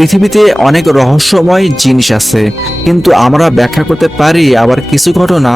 পৃথিবীতে অনেক রহস্যময় জিনিস আছে, কিন্তু আমরা ব্যাখ্যা করতে পারি আবার কিছু ঘটনা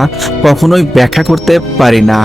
কখনোই ব্যাখ্যা করতে পারি না।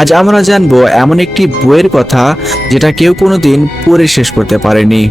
আজ আমরা জানব এমন একটি বইয়ের কথা যেটা কেউ কোনোদিন পড়ে শেষ করতে পারেনি।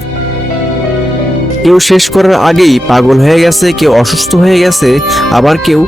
কেউ শেষ করার আগেই পাগল হয়ে গেছে, কেউ অসুস্থ হয়ে গেছে, আবার কেউ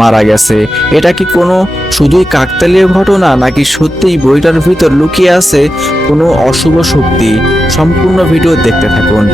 মারা গেছে। এটা কি কোনো শুধুই কাকতালীয় ঘটনা, নাকি সত্যিই বইটার ভিতর লুকিয়ে আছে কোনো অশুভ শক্তি? সম্পূর্ণ ভিডিও দেখতে থাকুন।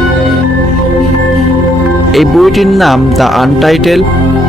এই বইটির নাম দ্য আনটাইটেল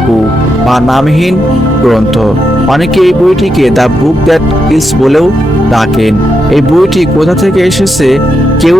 বুক বা নামহীন গ্রন্থ। অনেকে এই বইটিকে দ্য বুক দ্যাট ইস বলেও ডাকেন। এই বইটি কোথা থেকে এসেছে কেউ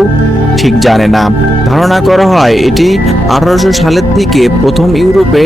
ঠিক জানে না। ধারণা করা হয় এটি আঠারোশো সালের দিকে প্রথম ইউরোপে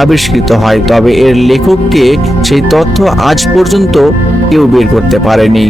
আবিষ্কৃত হয়, তবে এর লেখককে সেই তথ্য আজ পর্যন্ত কেউ বের করতে পারেনি।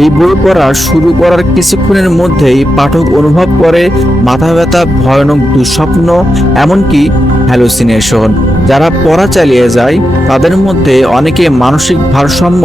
এই বই পড়া শুরু করার কিছুক্ষণের মধ্যেই পাঠক অনুভব করে মাথা ব্যথা, ভয়ানক দুঃস্বপ্ন, এমনকি হ্যালুসিনেশন যারা পড়া চালিয়ে যায়, তাদের মধ্যে অনেকে মানসিক ভারসাম্য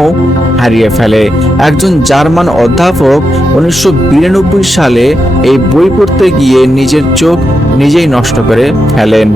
হারিয়ে ফেলে। একজন জার্মান অধ্যাপক উনিশশো বিরানব্বই সালে এই বই পড়তে গিয়ে নিজের চোখ নিজেই নষ্ট করে ফেলেন।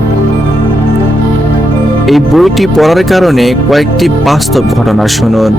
এই বইটি পড়ার কারণে কয়েকটি বাস্তব ঘটনা শুনুন।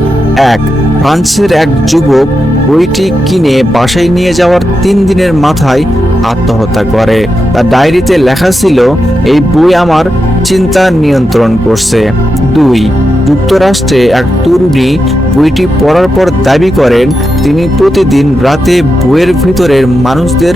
এক, ফ্রান্সের এক যুবক বইটি কিনে বাসায় নিয়ে যাওয়ার তিন দিনের মাথায় আত্মহত্যা করে। তার ডায়েরিতে লেখা ছিল, এই বই আমার চিন্তা নিয়ন্ত্রণ করছে। দুই, যুক্তরাষ্ট্রে এক তরুণী বইটি পড়ার পর দাবি করেন, তিনি প্রতিদিন রাতে বইয়ের ভিতরের মানুষদের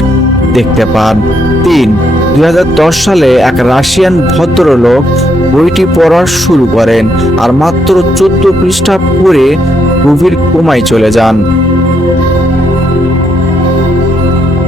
দেখতে পান। তিন, দুই সালে এক রাশিয়ান ভদ্রলোক বইটি পড়া শুরু করেন আর মাত্র চোদ্দ পৃষ্ঠা পড়ে গভীর কোমায় চলে যান।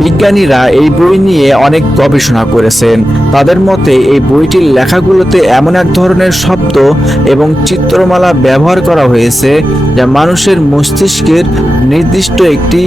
বিজ্ঞানীরা এই বই নিয়ে অনেক গবেষণা করেছেন। তাদের মতে এই বইটির লেখাগুলোতে এমন এক ধরনের শব্দ এবং চিত্রমালা ব্যবহার করা হয়েছে যা মানুষের মস্তিষ্কের নির্দিষ্ট একটি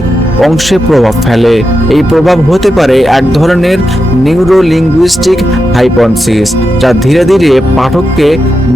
অংশে প্রভাব ফেলে। এই প্রভাব হতে পারে এক ধরনের নিউরো লিঙ্গুইস্টিক হাইপনসিস যা ধীরে ধীরে পাঠককে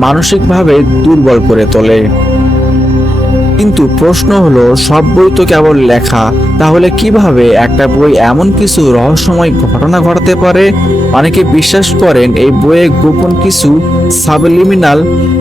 মানসিকভাবে দুর্বল করে তোলে। কিন্তু প্রশ্ন হলো, সব বই তো কেবল লেখা, তাহলে কীভাবে একটা বই এমন কিছু রহস্যময় ঘটনা ঘটাতে পারে? অনেকে বিশ্বাস করেন এই বইয়ে গোপন কিছু সাবলিমিনাল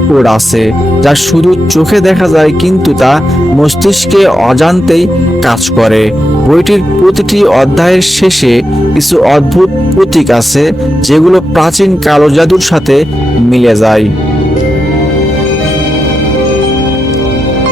কোড আছে, যা শুধু চোখে দেখা যায় কিন্তু তা মস্তিষ্কে অজান্তেই কাজ করে। বইটির প্রতিটি অধ্যায়ের শেষে কিছু অদ্ভুত প্রতীক আছে, যেগুলো প্রাচীন কালো জাদুর সাথে মিলে যায়।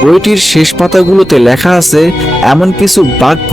বইটির শেষ পাতাগুলোতে লেখা আছে এমন কিছু বাক্য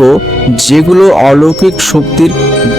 যেগুলো অলৌকিক শক্তির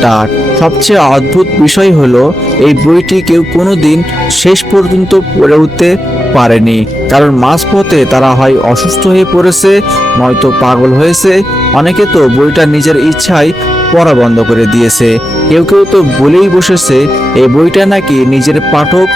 ডাক। সবচেয়ে অদ্ভুত বিষয় হলো, এই বইটি কেউ কোনোদিন শেষ পর্যন্ত পড়ে উঠতে পারেনি, কারণ মাঝপথে তারা হয় অসুস্থ হয়ে পড়েছে, নয়তো পাগল হয়েছে। অনেকে তো বইটা নিজের ইচ্ছায় পড়া বন্ধ করে দিয়েছে। কেউ কেউ তো বলেই বসেছে, এই বইটা নাকি নিজের পাঠক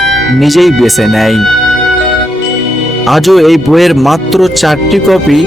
নিজেই বেছে নেয়। আজও এই বইয়ের মাত্র চারটি কপি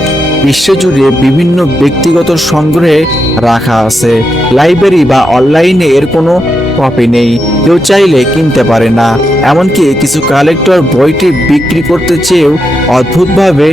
বিশ্বজুড়ে বিভিন্ন ব্যক্তিগত সংগ্রহে রাখা আছে। লাইব্রেরি বা অনলাইনে এর কোনো কপি নেই। কেউ চাইলে কিনতে পারে না। এমনকি কিছু কালেক্টর বইটি বিক্রি করতে চেয়েও অদ্ভুতভাবে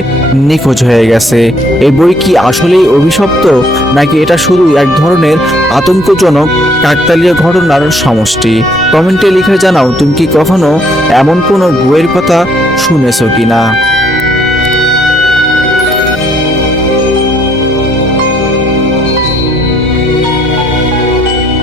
নিখোঁজ হয়ে গেছে। এই বই কি আসলেই অভিশপ্ত, নাকি এটা শুধু এক ধরনের আতঙ্কজনক, কাকতালীয় ঘটনার সমষ্টি? কমেন্টে লিখে জানাও, তুমি কি কখনো এমন কোনো বইয়ের কথা শুনেছো কিনা?